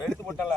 எடுத்து போட்டால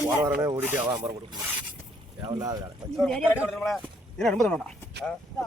போன வாரமே ஓடிட்டு அவன் மரம் கொடுக்கணும் தேவையில்லாத வேலை ஏன்னா ரொம்ப வேண்டாம்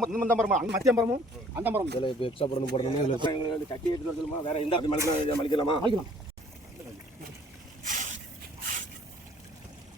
இந்த இந்த மரம் மத்திய மரமும் அந்த மரம் இதில் இப்போ எக்ஸ்ட்ரா போடணும் போடணும் கட்டி எடுத்து வரணுமா வேற எந்த மலிக்க மலிக்கலாமா ஆகிக்கலாம்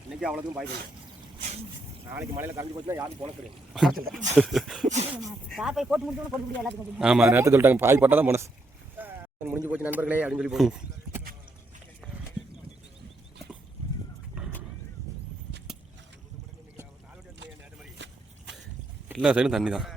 இன்னைக்கு அவ்வளோக்கும் பாய்க்கணும் நாளைக்கு மழையில கரைஞ்சி போச்சுன்னா யாரும் போன தெரியும் ஆமாம் நேரத்தை சொல்லிட்டாங்க. பாய் போட்டால் தான் போனஸ் முடிஞ்சு போச்சு நண்பர்களே அப்படின்னு சொல்லி போகும் எல்லா சைடும் தண்ணி தான்.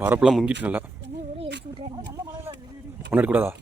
வரப்பெல்லாம் முங்கிட்டு நல்லா. ஒன்று எடுக்கக்கூடாதா?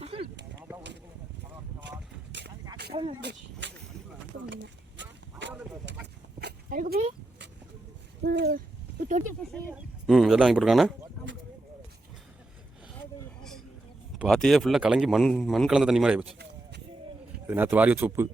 ம் இதெல்லாம் வாங்கி போட்டுருக்கானே? பாத்தியே ஃபுல்லாக கலங்கி மண் மண் கலந்த தண்ணி மாதிரி ஆயிடுச்சு இது நேற்று வாரி வச்ச உப்பு.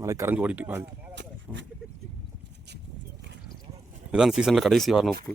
மழை கரைஞ்சி ஓடிட்டு பாதி. இதான் சீசனில் கடைசி வாரண உப்பு.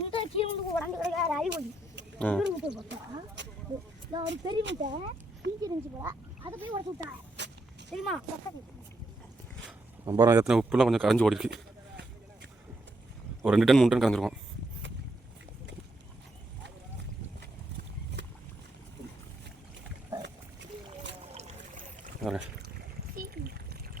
முட்டை கீழே வந்து உடஞ்சு கிடக்காது அறிவு ஆ. ஒரு முட்டை போட்டா நான் ஒரு பெரிய முட்டை பிஞ்சு இருந்துச்சு போல அதை போய் உடச்சு விட்டேன் தெரியுமா அப்புறம் எத்தனை உப்புலாம் கொஞ்சம் கரைஞ்சி ஓடிருக்கு. ஒரு ரெண்டு டன் மூணு டன் கரைஞ்சிருக்கோம்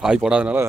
பாய் போடாதனால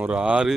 ஒரு ஆறு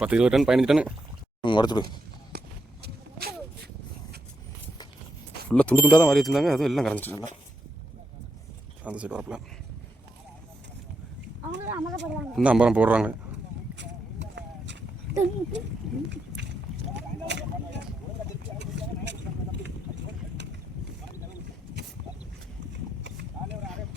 பத்து இருபது டன் பதினஞ்சு டன். உடச்சுடு ஃபுல்லாக துண்டு துண்டாக தான் மாறி வச்சுருந்தாங்க அதுவும் எல்லாம் கரைஞ்சிட்டு நல்லா. அந்த சைடு அமலப்படுவாங்க. இன்னும் அம்பரம் போடுறாங்க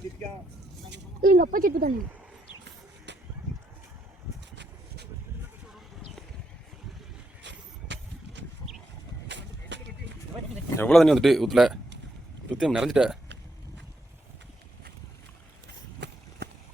இது எங்கள் அப்பா செத்து தானே எவ்வளோ தண்ணி வந்துட்டு ஊற்றுல ஊற்றி நிறைஞ்சிட்ட.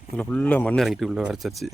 இதில் ஃபுல்லாக மண் இறங்கிட்டு உள்ளே அரைச்சாச்சு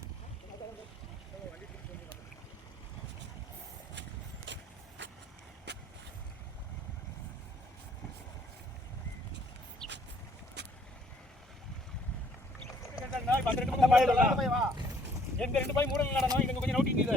எந்த ரெண்டு பாய் மூடல நடனம் இங்க கொஞ்சம் நோட்டி இது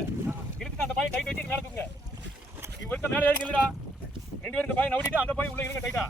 இழுத்து அந்த பாய் டைட் வச்சு மேல தூங்க இவ இருக்க மேல ஏறி இல்லடா ரெண்டு பேரும் இந்த பாய் நோட்டிட்டு அந்த பாய் உள்ள இருங்க டைட்டா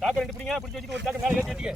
டாக்க ரெண்டு பிடிங்க பிடிச்சி வச்சுட்டு ஒரு டாக்க மேல ஏற்றி வச்சுக்க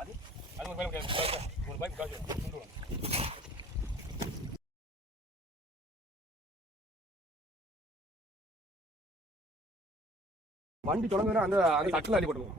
அது அது ஒரு பாய் ஒரு பாய் காசு கொண்டு வண்டி தொடங்குற அந்த அந்த தட்டில் அடி போட்டுருவோம்.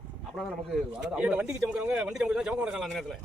நமக்கு அதாவது இந்த வண்டிக்கு சமக்கிறவங்க வண்டி சமக்கிறதா சமக்க மாட்டாங்க அந்த நேரத்துல.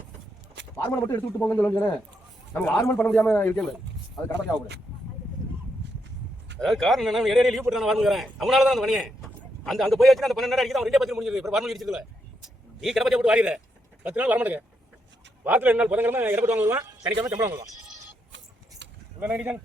ஃபார்மல் மட்டும் எடுத்து விட்டு போங்கன்னு சொல்லுங்க நம்ம ஃபார்மல் பண்ண முடியாம இருக்கல அது கரெக்டாக ஆகும் அதாவது காரணம் என்ன இடையில லீவ் போட்டு நான் வாங்குறேன் அவனால தான் அந்த வணியன் அந்த அங்க போய் வச்சு அந்த பன்னெண்டு அடிக்கு அவன் ரெண்டே பத்து முடிஞ்சது இப்போ வரணும் இடிச்சுக்கல நீ கடப்பத்தை போட்டு வாரிடுற பத்து நாள் வரமாட்டேங்க. வாரத்தில் ரெண்டு நாள் புதன்கிழமை இடப்பட்டு வாங்க வருவான் சனிக்கிழமை சம்பளம் வாங்குவான் நடிச்சான்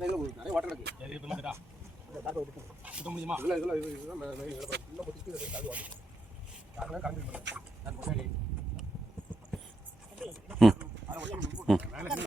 நிறைய வாட்டர் இருக்கு சரி இப்போ வந்துட்டா சுத்த முடியுமா இதில் இதெல்லாம் இதுதான்